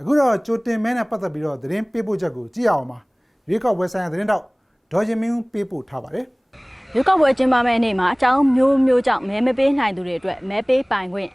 အခုတော့ကြိုတင်မဲနဲ့ပတ်သက်ပြီးတော့သတင်းပေးပို့ချက်ကိုကြည့်ရအောင်ပါရွေးကောက်ပွဲဆိုင်ရာသတင်းတော့ဒေါ်ရင်မင်းဦးပေးပို့ထားပါတယ်ရွေးကောက်ပွဲကျင်းပမယ့်နေ့မှာအကြောင်းမျိုးမျိုးကြောင့်မဲမပေးနိုင်သူတွေအတွက်မဲပေးပိုင်ခွင့်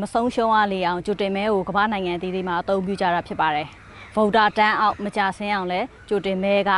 မဆုံးရှုံးရလေအောင်ကြိုတင်မဲကိုကမ္ဘာနိုင်ငံအသီးသီးမှာအသုံးပြုကြတာဖြစ်ပါတယ်။ဗုဒ္ဓတန်းအောင်မကြဆင်းအောင်လဲကြိုတင်မဲက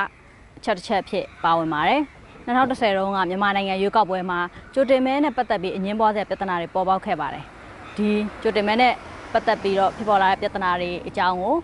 အချက်တစ်ချက်ဖြစ်ပါဝင်ပါတယ်။2010တုန်းကမြန်မာနိုင်ငံရွေးကောက်ပွဲမှာကြိုတင်မဲနဲ့ပတ်သက်ပြီးအငင်းပွားတဲ့ပြဿနာတွေပေါ်ပေါက်ခဲ့ပါတယ်။ဒီကြိုတင်မဲနဲ့ ပတ်သက်ပြီးတော့ဖြစ်ပေါ်လာတဲ့ပြဿနာတွေအကြောင်းကို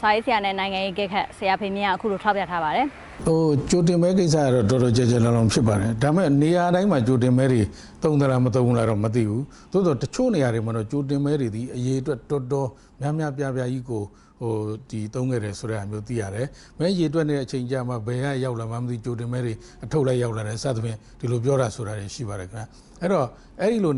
စာရေးဆရာနဲ့နိုင်ငံရေးကိခတ်ဆရာဖေမြင့်ကအခုလိုထောက်ပြထားပါတယ်။ဟိုကြိုတင်မဲကိစ္စကတော့တော်တော်ကြဲကြဲလောင်လောင်ဖြစ်ပါတယ်ဒါပေမဲ့နေရာတိုင်းမှာကြိုတင်မဲတွေတုံးသလားမတုံးဘူးလားတော့မသိဘူးသို့တော့တချို့နေရာတွေမှာတော့ကြိုတင်မဲတွေဒီအရေးအတွက်တော်တော်များများပြားပြားကြီးကိုဟိုဒီတုံးခဲ့တယ်ဆိုတဲ့အမျိုးသိရတယ်မဲရေအတွက်နေတဲ့အချိန်ကြာမှဘယ်ကရောက်လာမှမသိကြိုတင်မဲတွေအထုတ်လိုက်ရောက်လာတယ်စသဖြင့်ဒီလိုပြောတာဆိုတာတွေရှိပါတယ်ခင်ဗျအဲ့တော့အဲ့ဒီလို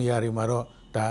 နေရာတွေမှာတော့ဒါ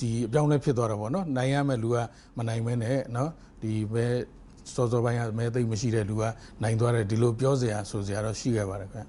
ဒီအပြောင်းလဲဖြစ်သွားတာပေါ့နော်နိုင်ရမဲ့လူကမနိုင်မဲနဲ့နော်ဒီဘဲစောစောပိုင်းကမဲသိမ့်မရှိတဲ့လူကနိုင်သွားတယ်ဒီလိုပြောစရာဆိုစရာတော့ရှိခဲ့ပါတယ်ခင်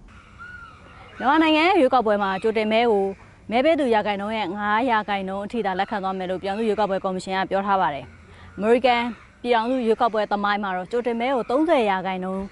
မြန်မာနိုင်ငံရဲ့ရွေးကောက်ပွဲမှာကြိုတင်မဲကိုမဲပေးသူရာခိုင်နှုန်းရဲ့9ရာခိုင်နှုန်းအထိသာလက်ခံသွားမယ်လို့ပြည်ထောင်စုရွေးကောက်ပွဲကော်မရှင်ကပြောထားပါတယ်။ American ပြည်ထောင်စုရွေးကောက်ပွဲသမိုင်းမှာတော့ကြိုတင်မဲကို30ရာခိုင်နှုန်း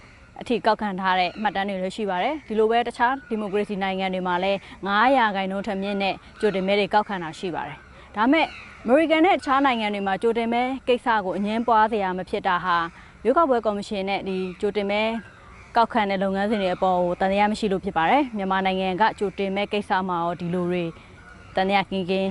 အထိကောက်ခံထားတဲ့မှတ်တမ်းတွေလည်းရှိပါတယ်။ဒီလိုပဲတခြားဒီမိုကရေစီနိုင်ငံတွေမှာလည်း9ရာခိုင်နှုန်းထက်မြင့်တဲ့ကြိုတင်မဲတွေကောက်ခံတာရှိပါတယ်။ ဒါမဲ့ American နဲ့တခြားနိုင်ငံတွေမှာကြိုတင်မဲကိစ္စကိုအငင်းပွားစရာမဖြစ်တာဟာရွေးကောက်ပွဲကော်မရှင်နဲ့ဒီကြိုတင်မဲကောက်ခံတဲ့လုပ်ငန်းစဉ်တွေအပေါ်ကိုတန်တရားမရှိလို့ဖြစ်ပါတယ်မြန်မာနိုင်ငံကကြိုတင်မဲ့ကိစ္စမှာရောဒီလိုတွေတန်တရားကင်းကင်း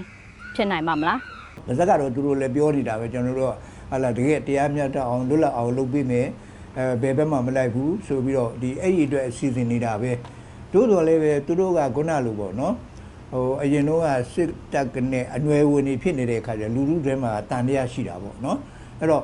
ဖြစ်နိုင်မှာမလား။ဒါစကတော့သူတို့လည်းပြောနေတာပဲကျွန်တော်တို့ကဟာလာတကယ်တရားမျှတအောင်လွတ်လပ်အောင်လုပ်ပေးမယ်။အဲဘယ်ဘက်မှမလိုက်ဘူးဆိုပြီးတော့ဒီအဲ့ဒီအတွက်အစီအစဉ်နေတာပဲ။တို့တော်လည်းပဲသူတို့ကခုနလိုပေါ့နော်။ ဟိုအရင်တော့ကစစ်တပ်ကနဲ့အနွယ်ဝင်နေဖြစ်နေတဲ့အခါကျလူလူတွေမှာတန်တရားရှိတာပေါ့နော်။အဲ့တော့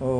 ဟို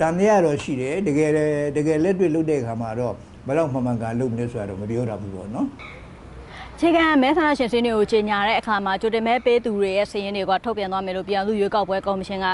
တန်တရားတော့ရှိတယ်တကယ်လည်းတကယ်လက်တွေ့လုပ်တဲ့အခါမှာတော့ဘယ်တော့မှန်မှန်ကန်လုပ်မလဲဆိုတာတော့မပြောတာဘူးပေါ့နော်။ခြေခံမဲဆန္ဒရှင်စည်းတွေကိုကြီးညာတဲ့အခါမှာကြိုတင်မဲပေးသူတွေရဲ့စည်ရင်းတွေကထုတ်ပြန်သွားမယ်လို့ပြည်အောင်စုရွေးကောက်ပွဲကော်မရှင်က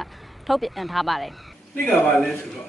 ထုတ်ပြန်ထားပါတယ်နေ့ကပါလဲဆိုတော့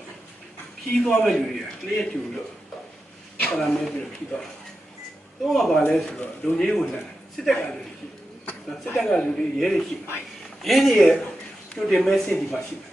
ခီးသွားမဲ့လူတွေကလျှက်ကျူလို့ဆလာမဲပြီးတော့ခီးသွားတော့ကပါလဲဆိုတော့လူကြီးဝင်လာ စစ်တပ်ကလူတွေရှိတယ်စစ်တပ်ကလူတွေရဲတွေရှိရဲတွေရဲ့ကျိုတင်မဲစင်ဒီမှာရှိတယ်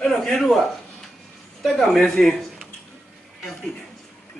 အဲ့တော့ခဲတို့ကတက်ကမဲစင်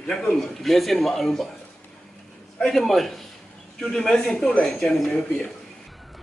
ရက်ကွက်မှာဒီမဲစင်မှာအလုံးပါအဲ့ဒီမှာကျိုတင်မဲစင်တုတ်လိုက်ကျန်နေမဲပြရပြည်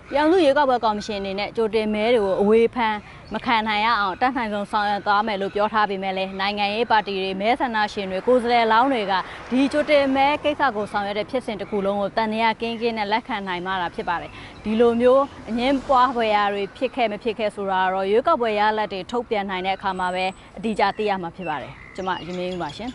အောင်စုရွေးကောက်ပွဲကော်မရှင်အနေနဲ့ကြိုတင်မဲတွေကိုအဝေးဖမ်းမခံနိုင်ရအောင်တတ်နိုင်ဆုံးဆောင်ရွက်သွားမယ်လို့ပြောထားပေမဲ့လည်းနိုင်ငံရေးပါတီတွေမဲဆန္ဒရှင်တွေကိုယ်စားလှယ်လောင်းတွေကဒီကြိုတင်မဲကိစ္စကိုဆောင်ရွက်တဲ့ဖြစ်စဉ်တစ်ခုလုံးကိုတန်တရားကင်းကင်းနဲ့လက်ခံနိုင်မှတာဖြစ်ပါတယ်ဒီလိုမျိုးအငင်းပွားဖွယ်ရာတွေဖြစ်ခဲ့မဖြစ်ခဲ့ဆိုတာကတော့ရွေးကောက်ပွဲရလဒ်တွေထုတ်ပြန်နိုင်တဲ့အခါမှာပဲအတိအကျသိရမှာဖြစ်ပါတယ်ကျွန်မရင်းမင်းပါရှင်